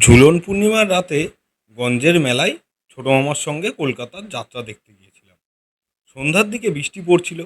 ঝুলন পূর্ণিমার রাতে গঞ্জের মেলায় ছোটো মামার সঙ্গে কলকাতার যাত্রা দেখতে গিয়েছিলাম। সন্ধ্যার দিকে বৃষ্টি পড়ছিল।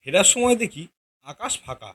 ফেরার সময় দেখি আকাশ ফাঁকা।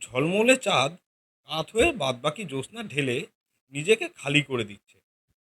ঝলমলে চাঁদ, কাত হয়ে বাদবাকি জ্যোৎস্না ঢেলে নিজেকে খালি করে দিচ্ছে।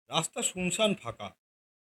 রাস্তা শুনশান ফাঁকা।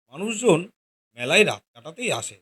মানুষজন মেলায় রাত কাটাতেই আসে।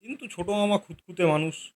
কিন্তু ছোটো মামা খুঁতখুঁতে মানুষ।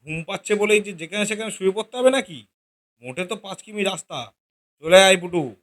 ঘুম পাচ্ছে বলেই যে যেখানে সেখানে শুয়ে পড়তে হবে নাকি? মোটে তো পাঁচ কিমি রাস্তা। চলে আয় পুটু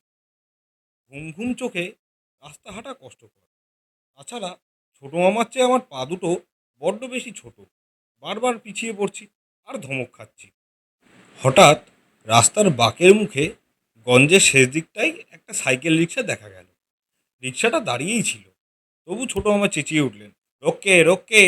ঘুম ঘুম চোখে রাস্তা হাঁটা কষ্টকর। তাছাড়া ছোটো মামার চেয়ে আমার পা দুটো বড্ড বেশি ছোট। বারবার পিছিয়ে পড়ছি আর ধমক খাচ্ছি। হঠাৎ রাস্তার বাঁকের মুখে গঞ্জের শেষ দিকটাই একটা সাইকেল রিক্সা দেখা গেল। রিক্সাটা দাঁড়িয়েই ছিল। তবু ছোটো মামা চেঁচিয়ে উঠলেন রোকে রোকে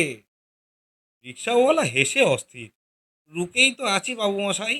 রিক্সাওয়ালা হেসে অস্থির, রুকেই তো আছি বাবু মশাই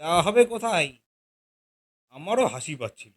যাওয়া হবে কোথায়? আমারও হাসি পাচ্ছিল।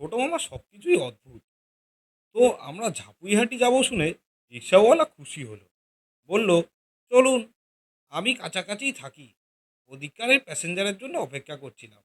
ছোটো মামা সব কিছুই অদ্ভুত। তো আমরা ঝাপুইহাটি যাব শুনে রিক্সাওয়ালা খুশি হলো। বলল, চলুন, আমি কাছাকাছিই থাকি। ওদিককারের প্যাসেঞ্জারের জন্য অপেক্ষা করছিলাম।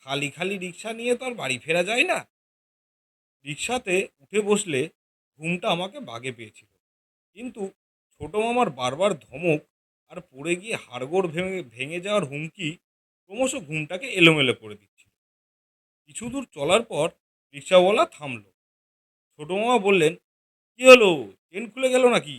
খালি খালি রিক্সা নিয়ে তো আর বাড়ি ফেরা যায় না? রিক্সাতে উঠে বসলে ঘুমটা আমাকে বাগে পেয়েছিল। কিন্তু ছোটো মামার বারবার ধমক আর পড়ে গিয়ে হাড়গোড় ভেঙে ভেঙে যাওয়ার হুমকি ক্রমশ ঘুমটাকে এলোমেলো করে দিচ্ছিল। কিছু দূর চলার পর রিক্সাওয়ালা থামলো। ছোটো মামা বললেন, কি হলো? ট্রেন খুলে গেল নাকি?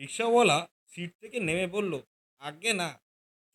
রিক্সাওয়ালা সিট থেকে নেমে বলল আগে না,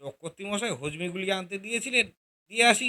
চক্রবর্তী মশাই হজমিগুলি আনতে দিয়েছিলেন, দিয়ে আসি।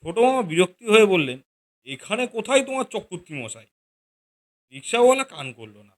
ছোটো মামা বিরক্তি হয়ে বললেন, এখানে কোথায় তোমার চক্রবর্তী মশাই? রিক্সাওয়ালা কান করল না।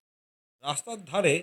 রাস্তার ধারে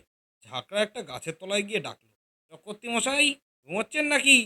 ঝাঁকড়া একটা গাছের তলায় গিয়ে ডাকলো, চক্রবর্তী মশাই, ঘুমোচ্ছেন নাকি?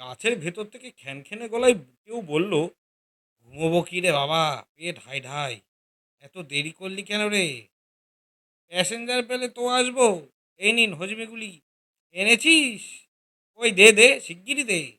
গাছের ভেতর থেকে খ্যানখ্যানে গলায় কেউ বলল ঘুমোবো কি রে বাবা? পেট হাই ঢাই। এত দেরি করলি কেন রে? প্যাসেঞ্জার পেলে তো আসব। এই নিন হজমিগুলি। এনেছিস? ওই দে দে, শিগগিরই দে।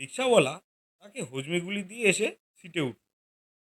রিক্সাওয়ালা তাকে হজমিগুলি দিয়ে এসে সিটে উঠল।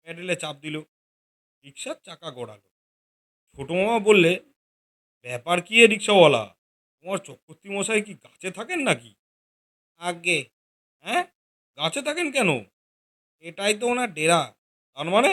প্যাডেলে চাপ দিল। রিক্সার চাকা গড়ালো। ছোটো মামা বললে, ব্যাপার কি এ রিক্সাওয়ালা? তোমার চক্রবর্তী মশাই কি গাছে থাকেন নাকি? আগে। হ্যাঁ? গাছে থাকেন কেন? এটাই তো ওনার ডেরা। তার মানে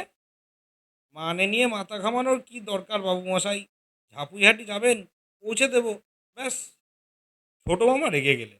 মানে নিয়ে মাথা ঘামানোর কি দরকার বাবু মশাই ঝাপুইহাটি যাবেন, পৌঁছে দেবো। ব্যাস, ছোটো মামা রেগে গেলেন।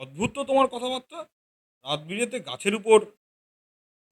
অদ্ভুত তো তোমার কথাবার্তা। রাত বিরেতে গাছের উপর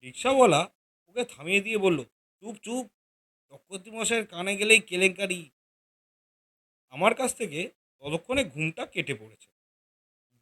রিক্সাওয়ালা ওকে থামিয়ে দিয়ে বলল, চুপ চুপ। চক্রবর্তী মশাইয়ের কানে গেলেই কেলেঙ্কারি। আমার কাছ থেকে ততক্ষণে ঘুমটা কেটে পড়েছে।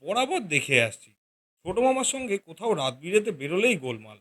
বরাবর দেখে আসছি। ছোটো মামার সঙ্গে কোথাও রাত বিরেতে বেরোলেই গোলমাল।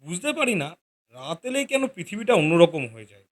বুঝতে পারি না, রাত এলেই কেন পৃথিবীটা অন্যরকম হয়ে যায়?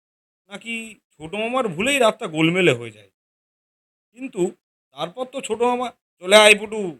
নাকি ছোটো মামার ভুলেই রাতটা গোলমেলে হয়ে যায়? কিন্তু তারপর তো ছোটো মামা, চলে আয় পুটু।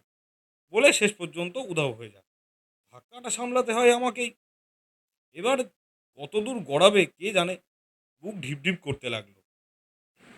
বলে শেষ পর্যন্ত উধাও হয়ে যায়। ধাক্কাটা সামলাতে হয় আমাকেই। এবার কত দূর গড়াবে কে জানে বুক ঢিপ ঢিপ করতে লাগল।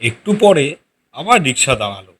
একটু পরে আবার রিক্সা দাঁড়াল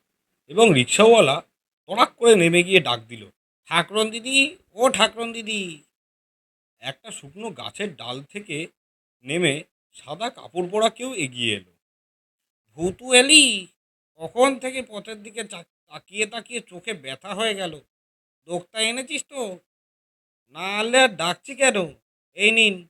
এবং রিক্সাওয়ালা তড়াক করে নেমে গিয়ে ডাক দিল, ঠাকরন দিদি, ও ঠাকরন দিদি। একটা শুকনো গাছের ডাল থেকে নেমে সাদা কাপড় পরা কেউ এগিয়ে এলো। ভূতু এলি, কখন থেকে পথের দিকে তাকিয়ে তাকিয়ে চোখে ব্যথা হয়ে গেল? দোক্তা এনেছিস তো? না আনলে আর ডাকছি কেন? এই নিন।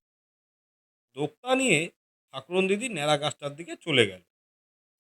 দোক্তা নিয়ে ঠাকুরন দিদি ন্যাড়া গাছটার দিকে চলে গেল।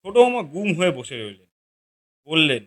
ছোটো মামা গুম হয়ে বসে রইলেন। বললেন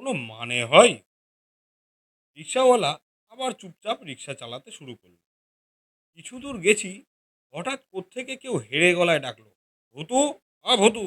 কোনো মানে হয়? রিক্সাওয়ালা আবার চুপচাপ রিক্সা চালাতে শুরু করল। কিছু দূর গেছি, হঠাৎ কোত্থেকে কেউ হেরে গলায় ডাকলো, ভূতু, আ ভূতু,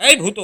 এই ভূত!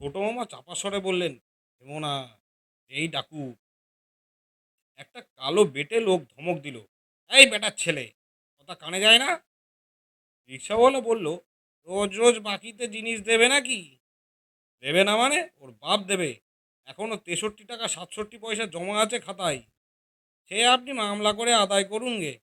ছোটো মামা চাপা স্বরে বললেন হেমনা এই ডাকু। একটা কালো বেটে লোক ধমক দিল, এই বেটার ছেলে, কথা কানে যায় না? রিক্সাওয়ালা বলল, রোজ রোজ বাকিতে জিনিস দেবে নাকি? দেবে না মানে? ওর বাপ দেবে। এখনও তেষট্টি টাকা সাতষট্টি পয়সা জমা আছে খাতায়। সে আপনি মামলা করে আদায় করুন গে।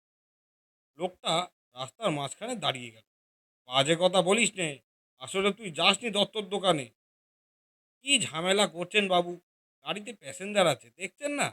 লোকটা রাস্তার মাঝখানে দাঁড়িয়ে গেল। বাজে কথা বলিস নে। আসলে তুই যাসনি দত্তর দোকানে। কি ঝামেলা করছেন বাবু? গাড়িতে প্যাসেঞ্জার আছে, দেখছেন না?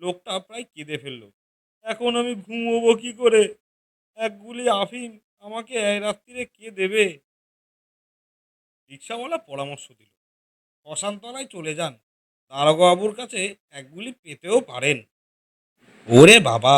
লোকটা প্রায় কেঁদে ফেলল। এখন আমি ঘুমোবো কি করে? এক গুলি আফিম আমাকে রাত্রিরে কে দেবে? রিক্সাওয়ালা পরামর্শ দিল। শ্মশানতলায় চলে যান। দারোগাবুর কাছে এক গুলি পেতেও পারেন। ওরে বাবা,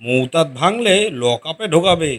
মৌতাত ভাঙলে লকআপে ঢোকাবে।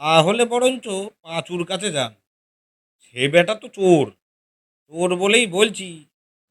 তাহলে বরঞ্চ পাঁচুর কাছে যান। সে বেটা তো চোর। চোর বলেই বলছি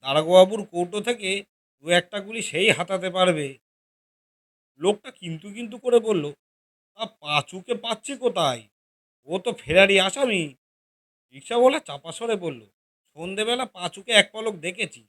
দারোগাবুর কৌটো থেকে দু একটা গুলি সেই হাতাতে পারবে। লোকটা কিন্তু কিন্তু করে বলল, তা পাঁচুকে পাচ্ছে কোথায়? ও তো ফেরারি আসামি। রিক্সাওয়ালা চাপা স্বরে বলল সন্ধেবেলা পাঁচুকে এক পলক দেখেছি।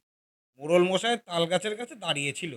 মোড়ল মশাইয়ের তাল গাছের কাছে দাঁড়িয়েছিল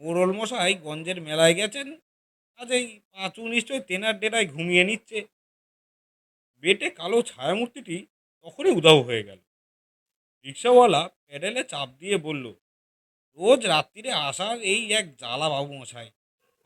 মোড়ল মশাই গঞ্জের মেলায় গেছেন কাজেই পাঁচু নিশ্চয়ই তেনার ডেরায় ঘুমিয়ে নিচ্ছে। বেটে কালো ছায়ামূর্তিটি তখনই উধাও হয়ে গেল। রিক্সাওয়ালা প্যাডেলে চাপ দিয়ে বলল, রোজ রাত্রিরে আসার এই এক জ্বালা বাবু মশাই,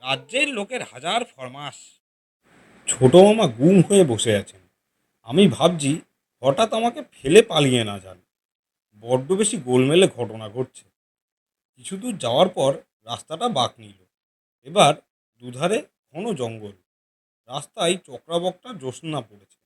রাজ্যের লোকের হাজার ফরমাস ছোট মামা গুম হয়ে বসে আছেন। আমি ভাবছি হঠাৎ আমাকে ফেলে পালিয়ে না যান। বড্ড বেশি গোলমেলে ঘটনা ঘটছে। কিছু দূর যাওয়ার পর রাস্তাটা বাঁক নিল। এবার দুধারে ঘন জঙ্গল। রাস্তায় চক্রাবকটা জ্যোৎস্না পড়েছে।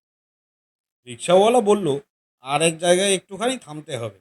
রিক্সাওয়ালা বলল আর এক জায়গায় একটুখানি থামতে হবে।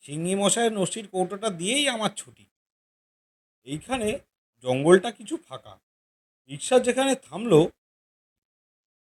সিঙ্গি মশাইয়ের নসির কৌটোটা দিয়েই আমার ছুটি। এইখানে জঙ্গলটা কিছু ফাঁকা। রিক্সা যেখানে থামল,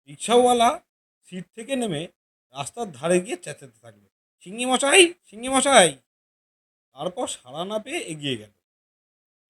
রিক্সাওয়ালা সিট থেকে নেমে রাস্তার ধারে গিয়ে চেঁচাতে থাকল সিঙ্গি মশাই সিঙ্গি মশাই। তারপর সাড়া না পেয়ে এগিয়ে গেল।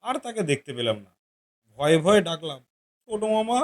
আর তাকে দেখতে পেলাম না। ভয়ে ভয়ে ডাকলাম, ছোটো মামা।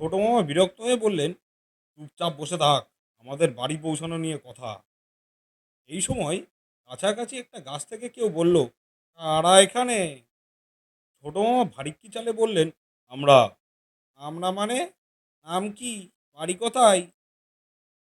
ছোটো মামা বিরক্ত হয়ে বললেন, চুপচাপ বসে থাক, আমাদের বাড়ি পৌঁছানো নিয়ে কথা। এই সময় কাছাকাছি একটা গাছ থেকে কেউ বলল, কারা এখানে? ছোটো মামা ভারিক্কি চালে বললেন, আমরা। আমরা মানে? নাম কি? বাড়ি কোথায়?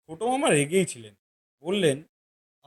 ছোটো মামা রেগেই ছিলেন বললেন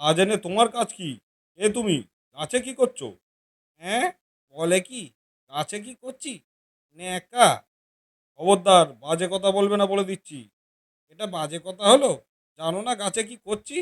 আজ এনে তোমার কাজ কি এ তুমি গাছে কি করছ হ্যাঁ বলে কি গাছে কি করছি নে একা খবরদার বাজে কথা বলবে না বলে দিচ্ছি এটা বাজে কথা হলো জানো না গাছে কি করছি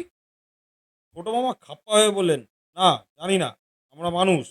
ছোটো মামা খাপ্পা হয়ে বললেন না জানি না আমরা মানুষ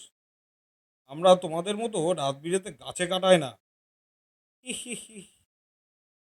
আমরা তোমাদের মতো রাত বিরেতে গাছে কাটায় না।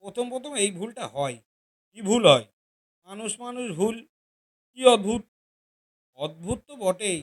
প্রথম প্রথম এই ভুলটা হয় কি ভুল হয় মানুষ মানুষ ভুল, কি অদ্ভুত? অদ্ভুত তো বটেই।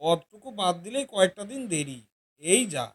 পথটুকু বাদ দিলেই কয়েকটা দিন দেরি, এই যা।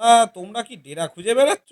তা তোমরা কি ডেরা খুঁজে বেড়াচ্ছ?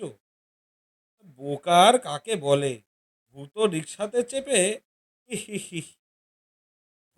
বোকার কাকে বলে? ভূত রিক্সাতে চেপে।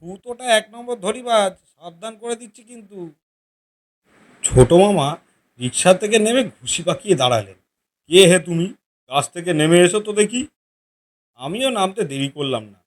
ভূতটা এক নম্বর ধরিবাজ, সাবধান করে দিচ্ছি কিন্তু। ছোট মামা রিক্সা থেকে নেমে ঘুষি পাকিয়ে দাঁড়ালেন। কে হে তুমি? গাছ থেকে নেমে এসো তো দেখি। আমিও নামতে দেরি করলাম না।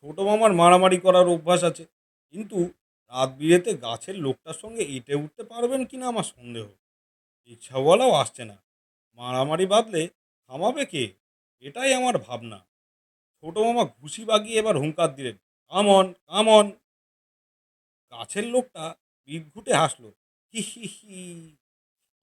ছোট মামার মারামারি করার অভ্যাস আছে। কিন্তু রাত বিরেতে গাছের লোকটার সঙ্গে এঁটে উঠতে পারবেন কিনা আমার সন্দেহ। রিক্সাওয়ালাও আসছে না। মারামারি বাঁধলে থামাবে কে? এটাই আমার ভাবনা। ছোট মামা ঘুষি বাগিয়ে এবার হুঙ্কার দিলেন কামন কামন গাছের লোকটা বিদঘুটে হাসলো, হি হি হি,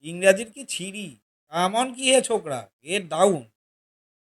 ইংরাজির কি ছিরি? কামন কি হে ছোকরা? গেট ডাউন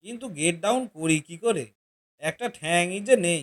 কিন্তু গেট ডাউন করি কি করে? একটা ঠ্যাংই যে নেই।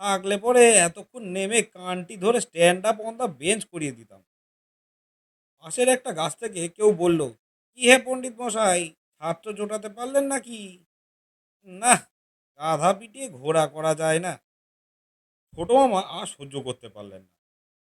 থাকলে পরে এতক্ষণ নেমে কানটি ধরে stand up on the bench করিয়ে দিতাম। পাশের একটা গাছ থেকে কেউ বলল, কি হে পণ্ডিত মশাই, ছাত্র জোটাতে পারলেন নাকি? না, গাধা পিটিয়ে ঘোড়া করা যায় না। ছোট মামা আর সহ্য করতে পারলেন না।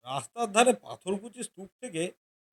রাস্তার ধারে পাথরকুচি স্তূপ থেকে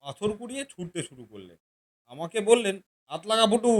পাথর কুড়িয়ে ছুটতে শুরু করলেন। আমাকে বললেন, হাত লাগা ফুটু।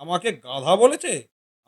আমাকে গাধা বলেছে?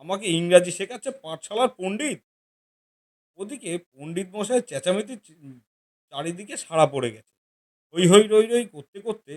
আমাকে ইংরাজি শেখাচ্ছে পাঠশালার পণ্ডিত? ওদিকে পণ্ডিত মশাই চেঁচামেচি চারিদিকে সাড়া পড়ে গেছে। হই হই রই রই করতে করতে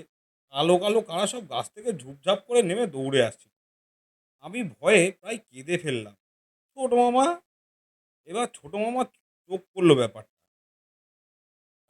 কালো কালো কারা সব গাছ থেকে ঝুপঝাপ করে নেমে দৌড়ে আসছে। আমি ভয়ে প্রায় কেঁদে ফেললাম। ছোট মামা? এবার ছোট মামা চোখ করল ব্যাপারটা।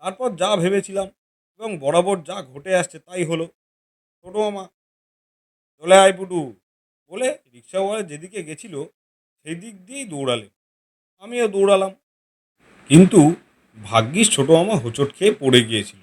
তারপর যা ভেবেছিলাম এবং বরাবর যা ঘটে আসছে তাই হলো। ছোট মামা চলে আয় পুটু বলে রিক্সাওয়ালা যেদিকে গেছিল সেই দিক দিয়েই দৌড়ালেন আমিও দৌড়ালাম। কিন্তু ভাগ্যিস ছোট মামা হোঁচট খেয়ে পড়ে গিয়েছিল।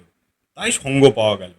তাই সঙ্গ পাওয়া গেল।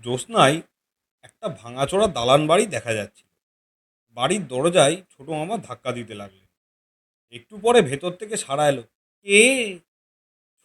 জ্যোৎস্নায় একটা ভাঙাচোরা দালান বাড়ি দেখা যাচ্ছিল। বাড়ির দরজায় ছোট মামা ধাক্কা দিতে লাগলেন। একটু পরে ভেতর থেকে সারা এলো। কে?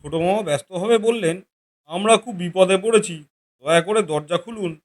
ছোট মামা ব্যস্তভাবে বললেন, আমরা খুব বিপদে পড়েছি। দয়া করে দরজা খুলুন।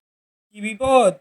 কি বিপদ?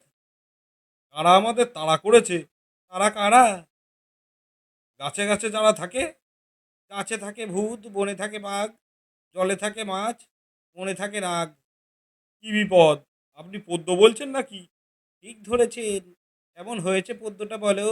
কারা আমাদের তাড়া করেছে, তারা কারা? গাছে গাছে যারা থাকে, গাছে থাকে ভূত, বনে থাকে বাঘ, জলে থাকে মাছ, বনে থাকে রাগ। কি বিপদ? আপনি পদ্য বলছেন নাকি? ঠিক ধরেছেন। এমন হয়েছে পদ্যটা বলো?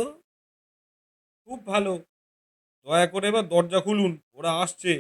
খুব ভালো। দয়া করে এবার দরজা খুলুন ওরা আসছে।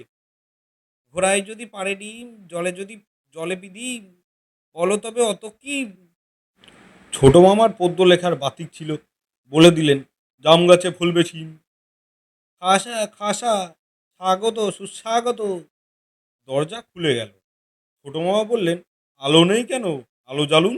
ঘোড়ায় যদি পারে ডিম, জলে যদি, জলে বিদিম, বলো তবে অত কি ছোট মামার পদ্য লেখার বাতিক ছিল। বলে দিলেন, জাম গাছে ফুলবে শিম খাসা খাসা, স্বাগত, সুস্বাগত। দরজা খুলে গেল। ছোট মামা বললেন, আলো নেই কেন? আলো জ্বালুন।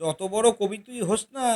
যত বড় কবি তুই হোস না,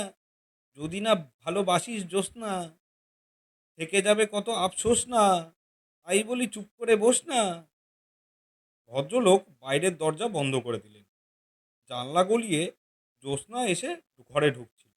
যদি না ভালোবাসিস জ্যোৎস্না, থেকে যাবে কত আফসোস না, তাই বলি চুপ করে বস না। ভদ্রলোক বাইরের দরজা বন্ধ করে দিলেন। জানলা গলিয়ে জ্যোৎস্না এসে ঘরে ঢুকছিল।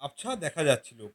আবছা দেখা যাচ্ছিল।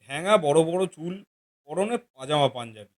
ঠ্যাঙা বড় বড় চুল, পরনে পাজামা পাঞ্জাবি।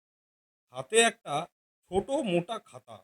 হাতে একটা ছোট মোটা খাতা।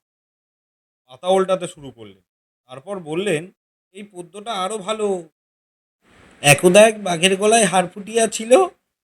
পাতা উল্টাতে শুরু করলেন। তারপর বললেন, এই পদ্যটা আরও ভালো। একদা এক বাঘের গলায় হার ফুটিয়া ছিল,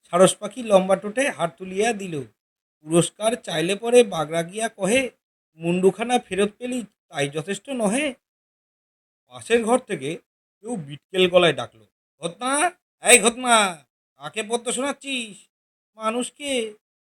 সারস পাখি লম্বা টোটে হার তুলিয়া দিল। পুরস্কার চাইলে পরে বাগড়া গিয়া কহে, মুন্ডুখানা ফেরত পেলি তাই যথেষ্ট নহে। পাশের ঘর থেকে কেউ বিটকেল গলায় ডাকলো, ঘটনা? এই ঘটনা, কাকে পদ্য শোনাচ্ছিস? মানুষকে?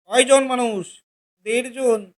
কয়জন মানুষ? দেড়জন?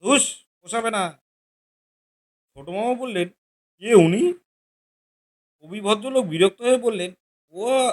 ধুস, পোষাবে না। ছোট মামা বললেন, কে উনি? কবি ভদ্রলোক বিরক্ত হয়ে বললেন, ও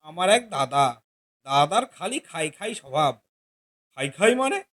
আমার এক দাদা। দাদার খালি খাই খাই স্বভাব। খাই খাই মানে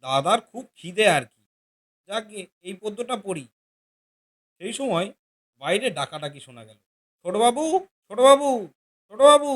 দাদার খুব খিদে আর কি। যাকে এই পদ্যটা পড়ি। সেই সময় বাইরে ডাকাডাকি শোনা গেল। ছোটবাবু ছোটবাবু ছোটবাবু।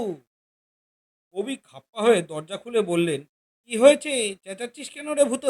কবি খাপ্পা হয়ে দরজা খুলে বললেন, কি হয়েছে? চেঁচাচ্ছিস কেন রে ভূত?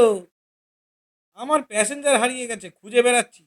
আমার প্যাসেঞ্জার হারিয়ে গেছে, খুঁজে বেড়াচ্ছি।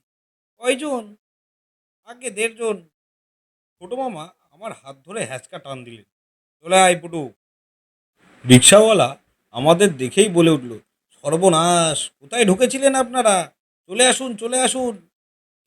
কয়জন? আগে দেড়জন। ছোট মামা আমার হাত ধরে হ্যাচকা টান দিলেন। চলে আয় পুটু। রিক্সাওয়ালা আমাদের দেখেই বলে উঠল, সর্বনাশ, কোথায় ঢুকেছিলেন আপনারা? চলে আসুন চলে আসুন।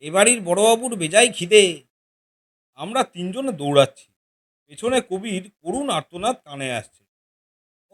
এ বাড়ির বড়বাবুর বেজাই খিদে। আমরা তিনজনে দৌড়াচ্ছি। পেছনে কবির করুণ আর্তনাদ কানে আসছে।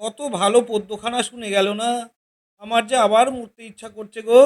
কত ভালো পদ্যখানা শুনে গেল না? আমার যে আবার মরতে ইচ্ছা করছে গো।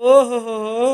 ও হো হো হো।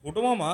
ছোট মামা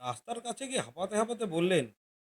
রাস্তার কাছে গিয়ে হাঁপাতে হাঁপাতে বললেন,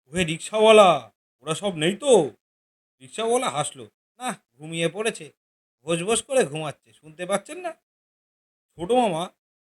ওহে রিক্সাওয়ালা, ওরা সব নেই তো? রিক্সাওয়ালা হাসলো না ঘুমিয়ে পড়েছে। ভোজ ভোজ করে ঘুমাচ্ছে, শুনতে পাচ্ছেন না? ছোট মামা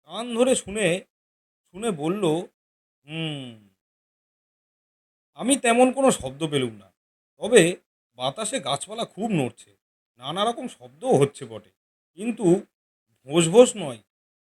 কান ধরে শুনে শুনে বলল, হুম, আমি তেমন কোনো শব্দ পেলুম না। তবে বাতাসে গাছপালা খুব নড়ছে। নানা রকম শব্দও হচ্ছে বটে। কিন্তু ভোস ভোস নয়।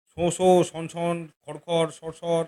শোঁ শোঁ, শন খড়খড় সরসর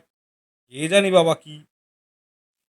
এ জানি বাবা কি?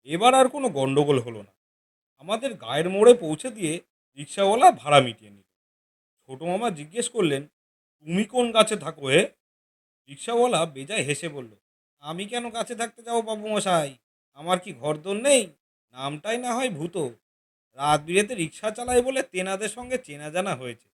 এবার আর কোনো গণ্ডগোল হলো না। আমাদের গায়ের মোড়ে পৌঁছে দিয়ে রিক্সাওয়ালা ভাড়া মিটিয়ে নিল। ছোটো মামা জিজ্ঞেস করলেন, তুমি কোন গাছে থাকো হে? রিক্সাওয়ালা বেজায় হেসে বলল আমি কেন কাছে থাকতে যাব বাবু মশাই আমার কি ঘরদোর নেই? নামটাই না হয় ভূত। রাত বিরেতে রিক্সা চালায় বলে তেনাদের সঙ্গে চেনা জানা হয়েছে।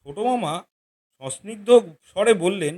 ছোটো মামা সস্নিগ্ধ স্বরে বললেন,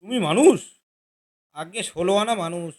তুমি মানুষ? আগে ষোলো আনা মানুষ।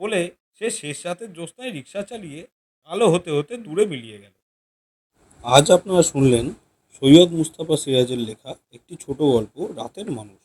বলে সে শেষ রাতের জ্যোৎস্নায় রিক্সা চালিয়ে কালো হতে হতে দূরে মিলিয়ে গেল। আজ আপনারা শুনলেন সৈয়দ মুস্তাফা সিরাজের লেখা একটি ছোট গল্প, রাতের মানুষ।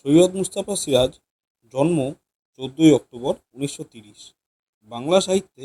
সৈয়দ মুস্তাফা সিরাজ জন্ম চোদ্দোই অক্টোবর উনিশশো তিরিশ। বাংলা সাহিত্যে,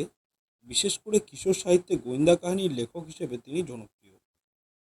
বিশেষ করে কিশোর সাহিত্যে গোয়েন্দা কাহিনীর লেখক হিসেবে তিনি জনপ্রিয়।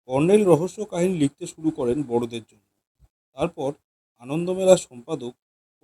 কর্নেল রহস্য কাহিনী লিখতে শুরু করেন বড়দের জন্য। তারপর আনন্দমেলার সম্পাদক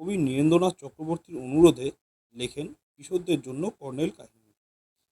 কবি নীরেন্দ্রনাথ চক্রবর্তীর অনুরোধে লেখেন কিশোরদের জন্য কর্নেল কাহিনী।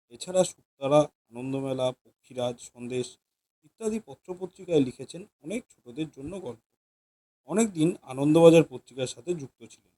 এছাড়া সুক্তারা, আনন্দমেলা, পক্ষীরাজ, সন্দেশ ইত্যাদি পত্রপত্রিকায় লিখেছেন অনেক ছোটদের জন্য গল্প। অনেক দিন আনন্দবাজার পত্রিকার সাথে যুক্ত ছিলেন।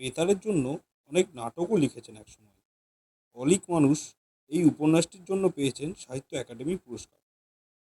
বেতারের জন্য অনেক নাটকও লিখেছেন একসময়। অলিক মানুষ এই উপন্যাসটির জন্য পেয়েছেন সাহিত্য একাডেমি পুরস্কার।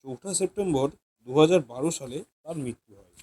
চৌঠা সেপ্টেম্বর দু বারো সালে তার মৃত্যু হয়।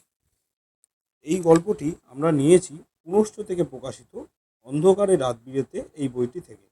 এই গল্পটি আমরা নিয়েছি পুনশ্চ থেকে প্রকাশিত অন্ধকারে রাত বিরেতে এই বইটি থেকে।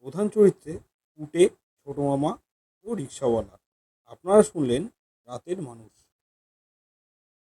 প্রধান চরিত্রে কুটে ছোটো মামা ও রিক্সাওয়ালা। আপনারা শুনলেন রাতের মানুষ।